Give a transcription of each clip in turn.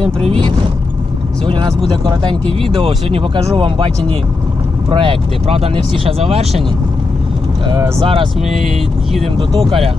всім привіт! Сьогодні у нас буде коротеньке відео. Сьогодні покажу вам батіні проекти. Правда, не всі ще завершені. Е, Зараз ми їдемо до токаря.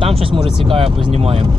Там щось може цікаве познімаємо.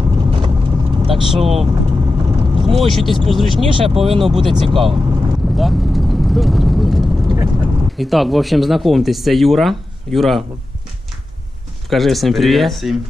Так що змощуйтесь позручніше, повинно бути цікаво. Да? І так, в общем, знайомтесь, це Юра. Юра, скажи всім привіт. всім.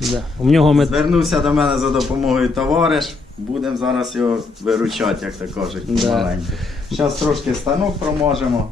Да. У нього ми Звернувся до мене за допомогою товариш. Будемо зараз його виручати, як то кажуть, Да. маленько. Зараз трошки станок промажемо,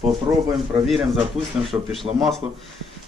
попробуємо, провіримо, запустимо, щоб пішло масло.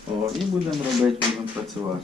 О, і будемо робити, будемо працювати.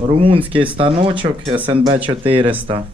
Румунський станочок СНБ 400.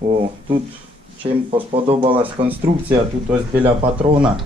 О, тут чим сподобалась конструкція, тут ось біля патрона.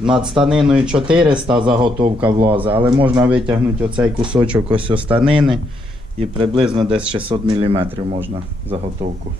Над станиною 400 заготовка влаза, але можна витягнути оцей кусочок ось ось станини і приблизно десь 600 мм можна заготовку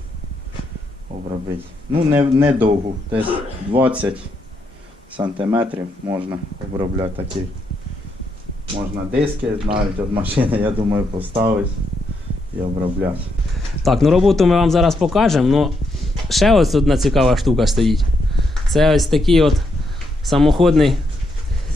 обробити. Ну, не, не довго, десь 20 сантиметрів можна обробляти такі. Можна диски, навіть від машини, я думаю, поставити і обробляти. Так, ну роботу ми вам зараз покажемо. Ну, ще ось одна цікава штука стоїть. Це ось такий от самоходний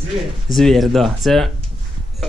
Звір. звір. Да. Це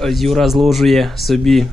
е, Юра зложує собі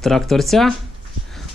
тракторця.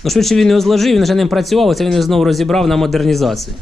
Ну, швидше він його зложив, він вже ним працював, це він його знову розібрав на модернізацію.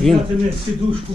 Він- сідушку,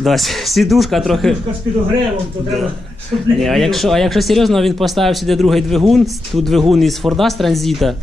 Да, сідушка трохи. сідушка з підогревом, то треба, щоб не Ні, а якщо, а якщо серйозно, він поставив сюди другий двигун. Тут двигун із Форда з транзита.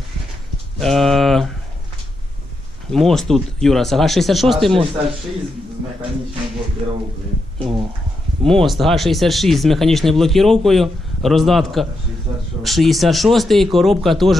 Е, мост тут, Юра, це Г-66 мост. 66 з механічною блокировкою. О, мост Г-66 з механічною блокіровкою. Роздатка 66. 66 коробка теж.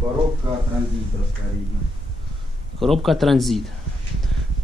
Коробка рідна. Коробка транзит.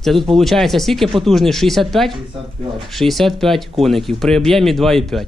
Це тут виходить скільки потужний? 65? 65. 65 коників при об'ємі 2,5.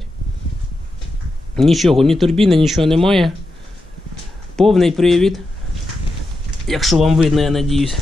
Нічого, ні турбіни, нічого немає. Повний привід. Якщо вам видно, я надіюсь.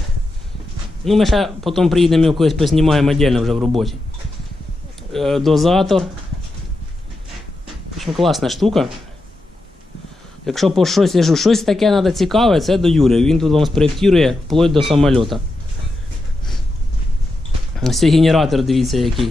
Ну, ми ще потім приїдемо його колись поснімаємо віддільно вже в роботі. Е, Дозатор. Общем, класна штука. Якщо по щось кажу, щось таке треба цікаве, це до Юри. Він тут вам спроєктує вплоть до самольота. Ось цей генератор, дивіться, який.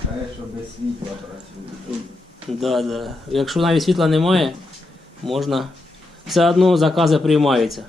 Скаже, що без світла працює. Да, да. Якщо навіть світла немає, можна. Все одно закази приймаються.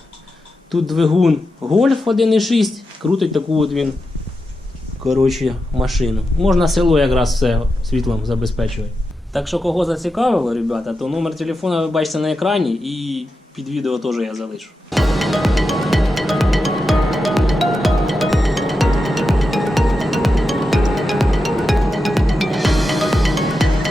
Тут двигун Гольф 1.6, крутить таку от він коротше, машину. Можна село якраз все світлом забезпечувати. Так що кого зацікавило, ребята, то номер телефона ви бачите на екрані і під відео теж я залишу.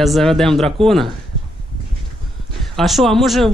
Зараз заведемо дракона. А що, а може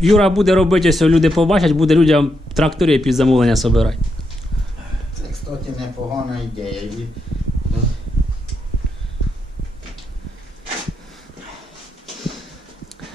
Юра буде робити, ось люди побачать, буде людям трактори під замовлення собирати. Це, кстати, непогана ідея.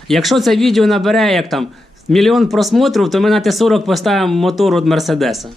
Якщо це відео набере як там мільйон просмотрів, то ми на Т-40 поставимо мотор від Мерседеса.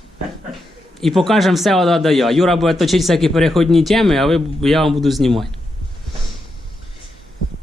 І покажемо все до я. Юра буде точити всякі переходні теми, а ви, я вам буду знімати.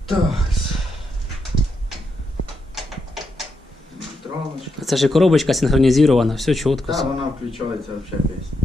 Так. Троночка. Це ж і коробочка синхронізована, все чітко. Так, вона включається взагалі пісня.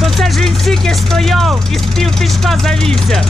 То це ж він тільки стояв і з півтичка завівся.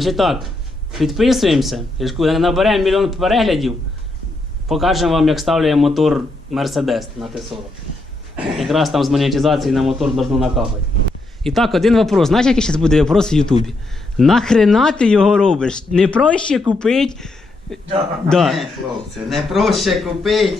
Значить так, підписуємося. Я Наберемо мільйон переглядів. Покажемо вам, як ставлює мотор Mercedes на Т-40. Якраз там з монетизації на мотор должно накапати. І так, один вопрос. Знаєш, який зараз буде вопрос в Ютубі? Нахрена ти його робиш? Не проще купити. Да. Не, хлопці, не проще купити.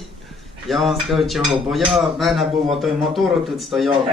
Я вам скажу чого, бо я, в мене був отой мотор тут стояв.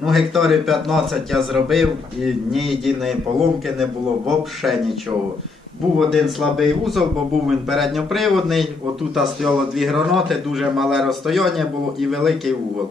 Ну, гектарів 15 я зробив і ні єдиної поломки не було, взагалі нічого. Був один слабий вузол, бо був він передньоприводний. Отут стояло дві гранати, дуже мале розстояння було і великий угол.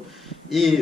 І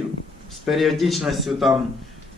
з періодичністю там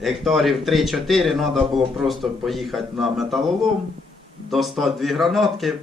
гектарів 3-4 треба було просто поїхати на металолом, достати дві гранатки,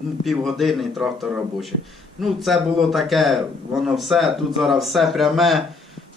ну, півгодини і трактор робочий. Ну, це було таке, воно все, тут зараз все пряме,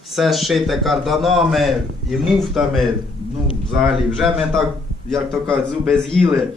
все зшите карданами і муфтами. Ну, взагалі, вже ми так, як то кажуть, зуби з'їли,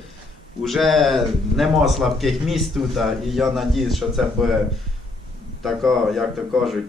вже нема слабких місць тут, і я надіюсь, що це буде така, як то кажуть,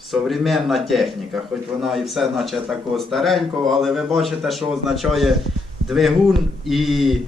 современна техніка, хоч вона і все наче такого старенького, але ви бачите, що означає двигун і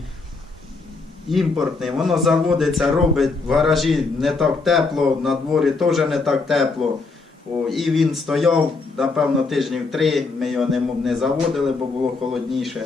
імпортний, воно заводиться, робить в гаражі не так тепло, на дворі теж не так тепло. І він стояв, напевно, тижнів три, ми його не, не заводили, бо було холодніше.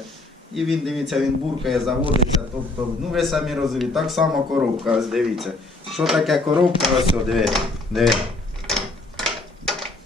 І він, дивіться, він буркає, заводиться. Тобто, ну ви самі розумієте, так само коробка, ось дивіться. Що таке коробка? Ось, о, диви, диви.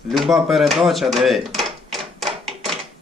Люба передача, диви.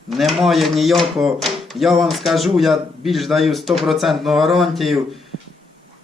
Немає ніякого. Я вам скажу, я більш даю 100% гарантію.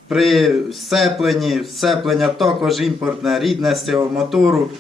При сцепленні, сцеплення також імпортне, рідне з цього мотору.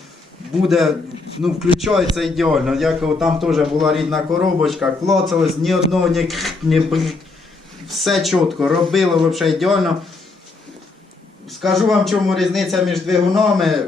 Буде, ну, включається ідеально. Як там теж була рідна коробочка, клацалось, ні одного, ні, ні все чітко, робило взагалі ідеально. Скажу вам, чому різниця між двигунами.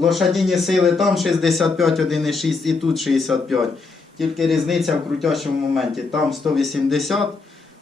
Лошадіні сили там 65, 1,6 і тут 65. Тільки різниця в крутящому моменті. Там 180,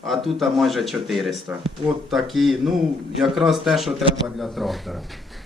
а тут майже 400. От такі, ну, якраз те, що треба для трактора.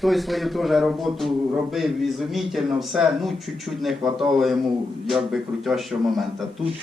Той свою теж роботу робив ізумітельно, все, ну чуть-чуть не вистачало йому якби крутящого моменту. Тут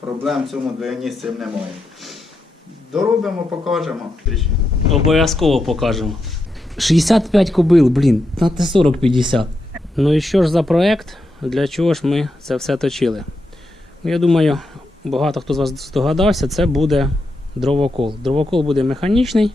проблем в цьому двигуні з цим немає. Доробимо, покажемо. Обов'язково покажемо. 65 кобил, блін, на Т40 50. Ну і що ж за проект? Для чого ж ми це все точили? Ну, Я думаю, багато хто з вас здогадався, це буде дровокол. Дровокол буде механічний.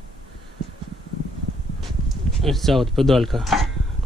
Ось ця от педалька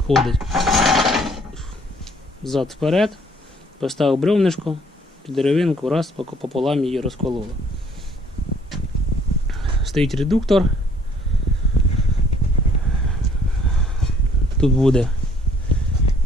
ходить зад вперед. Поставив бревнишко, деревинку, раз, пополам її розкололо. Стоїть редуктор. Тут буде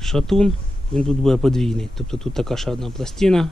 шатун, він тут буде подвійний. Тобто тут така ще одна пластина,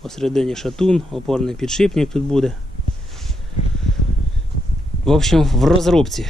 посередині шатун, опорний підшипник тут буде. В общем, в розробці.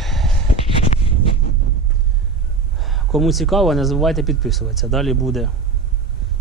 Кому цікаво, не забувайте підписуватися. Далі буде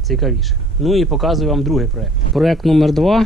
цікавіше. Ну і показую вам другий проект. Проект номер 2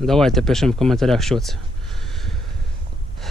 Давайте пишемо в коментарях, що це.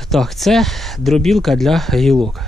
Так, це дробілка для гілок.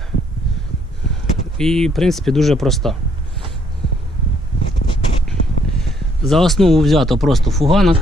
І, в принципі, дуже проста. За основу взято просто фуганок.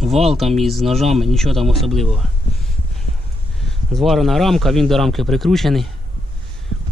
Вал там із ножами, нічого там особливого. Зварена рамка, він до рамки прикручений.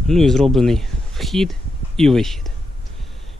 Ну і зроблений вхід і вихід.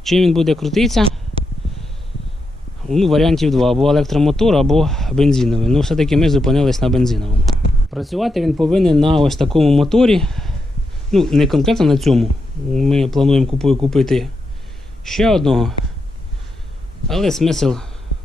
Чим він буде крутитися? Ну, варіантів два, або електромотор, або бензиновий. Ну, все-таки ми зупинились на бензиновому. Працювати він повинен на ось такому моторі. Ну, не конкретно на цьому. Ми плануємо купую купити ще одного. Але смисл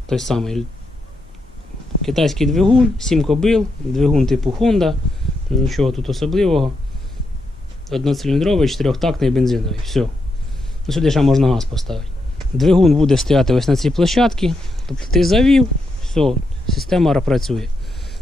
той самий. Китайський двигун, 7 кобил, двигун типу Honda, нічого тут особливого. Одноциліндровий, чотирьохтактний бензиновий. Все. Ну, сюди ще можна газ поставити. Двигун буде стояти ось на цій площадці. Тобто ти завів, все, система працює.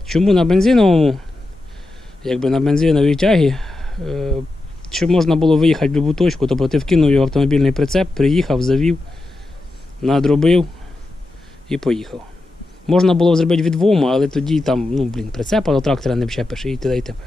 Чому на бензиновому, якби на бензиновій тягі, е, щоб можна було виїхати в будь-яку точку, тобто ти вкинув його в автомобільний прицеп, приїхав, завів, надробив і поїхав. Можна було зробити від двома, але тоді там, ну, блін, прицепа до трактора не вчепиш і т.д. і т.п.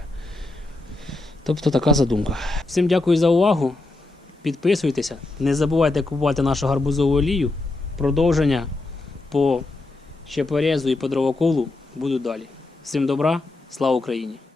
Тобто така задумка. Всім дякую за увагу. Підписуйтеся. Не забувайте купувати нашу гарбузову олію. Продовження по щепорезу і по дровоколу будуть далі. Всім добра, слава Україні!